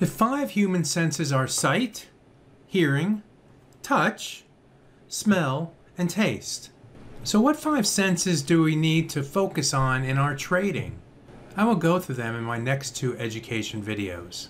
The five human senses are sight, hearing, touch, smell, and taste. So, what five senses do we need to focus on in our trading? I will go through them in my next two education videos.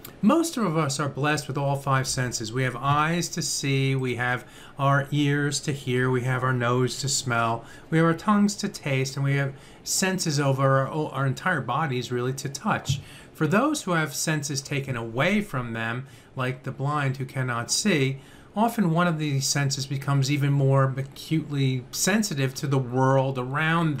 Most of us are blessed with all five senses. We have eyes to see, we have our ears to hear, we have our nose to smell, we have our tongues to taste, and we have senses over our, our entire bodies really to touch. For those who have senses taken away from them, like the blind who cannot see, often one of these senses becomes even more acutely sensitive to the world around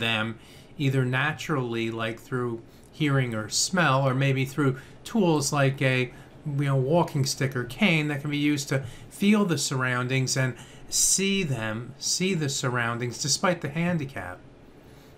them, either naturally, like through hearing or smell, or maybe through tools like a you know walking stick or cane that can be used to feel the surroundings and see them, see the surroundings despite the handicap.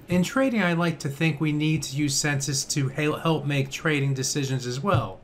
In trading, I like to think we need to use senses to help make trading decisions as well.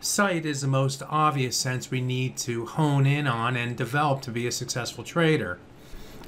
Sight is the most obvious sense we need to hone in on and develop to be a successful trader.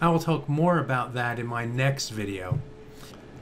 I will talk more about that in my next video.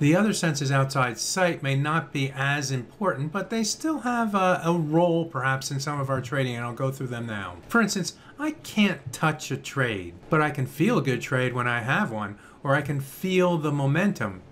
The other senses outside sight may not be as important, but they still have a, a, role perhaps in some of our trading, and I'll go through them now. For instance, I can't touch a trade, but I can feel a good trade when I have one, or I can feel the momentum.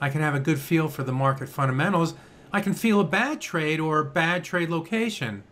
I can have a good feel for the market fundamentals I can feel a bad trade or a bad trade location.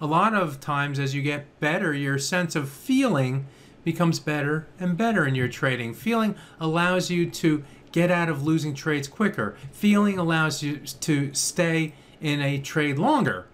A lot of times, as you get better, your sense of feeling becomes better and better in your trading. Feeling allows you to get out of losing trades quicker. Feeling allows you to stay in a trade longer.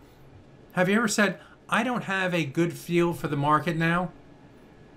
Have you ever said, I don't have a good feel for the market now?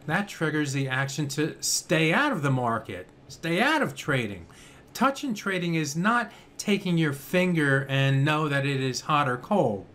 That triggers the action to stay out of the market, stay out of trading. Touch and trading is not taking your finger and know that it is hot or cold,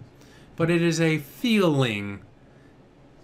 but it is a feeling.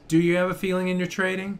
Do you have a feeling in your trading?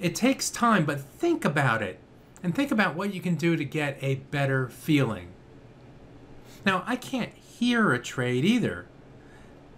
It takes time, but think about it and think about what you can do to get a better feeling. Now, I can't hear a trade either,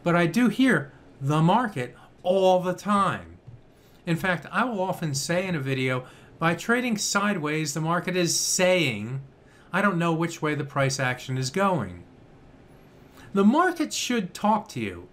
but I do hear the market all the time. In fact, I will often say in a video, by trading sideways, the market is saying I don't know which way the price action is going. The market should talk to you.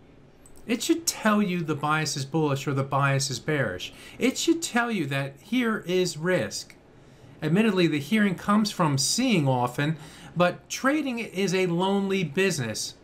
It should tell you the bias is bullish or the bias is bearish. It should tell you that here is risk. Admittedly, the hearing comes from seeing often, but trading is a lonely business.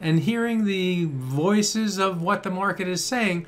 And hearing the voices of what the market is saying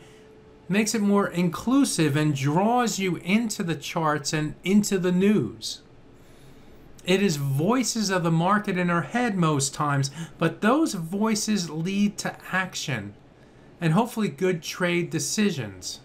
makes it more inclusive and draws you into the charts and into the news. It is voices of the market in our head most times, but those voices lead to action and hopefully good trade decisions.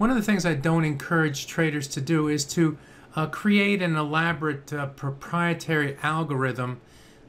One of the things I don't encourage traders to do is to uh, create an elaborate uh, proprietary algorithm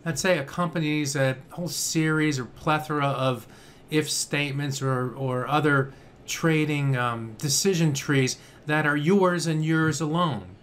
that say accompanies a whole series or plethora of if statements or, or other trading um, decision trees that are yours and yours alone.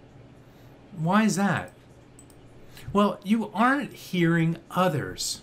Why is that? Well, you aren't hearing others.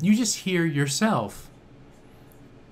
You just hear yourself.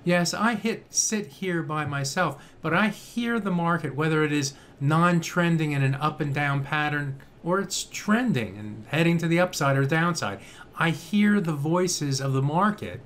Yes, I hit sit here by myself, but I hear the market, whether it is non-trending in an up and down pattern or it's trending and heading to the upside or downside. I hear the voices of the market.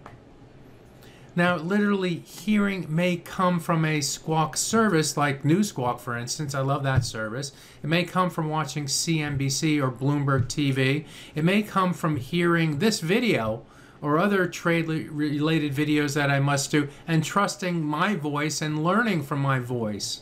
Now, literally, hearing may come from a squawk service like Newsquawk, for instance. I love that service. It may come from watching CNBC or Bloomberg TV. It may come from hearing this video or other trade related videos that I must do and trusting my voice and learning from my voice.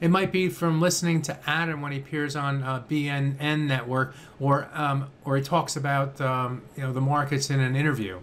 It might be from listening to Adam when he appears on uh, BNN network or, um, or he talks about um, you know, the markets in an interview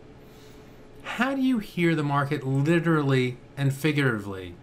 how do you hear the market literally and figuratively?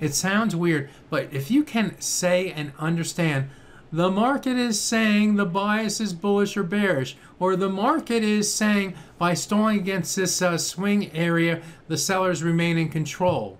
It sounds weird, but if you can say and understand the market is saying the bias is bullish or bearish, or the market is saying by stalling against this uh, swing area, the sellers remain in control.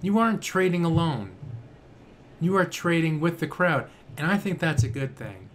You aren't trading alone. You are trading with the crowd, and I think that's a good thing.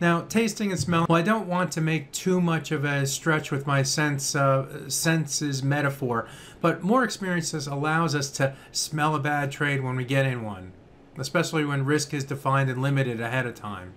Now, tasting and smell, well, I don't want to make too much of a stretch with my sense uh, senses metaphor, but more experiences allows us to smell a bad trade when we get in one. Especially when risk is defined and limited ahead of time.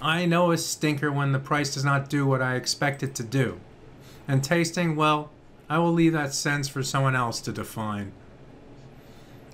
I know a stinker when the price does not do what I expect it to do. And tasting, well, I will leave that sense for someone else to define.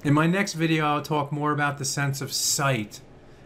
In my next video, I'll talk more about the sense of sight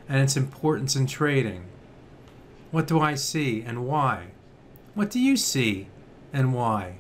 and its importance in trading. What do I see and why? What do you see and why?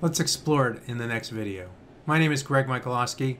Let's explore it in the next video. My name is Greg Michalowski.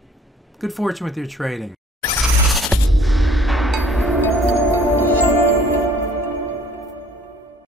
Good fortune with your trading.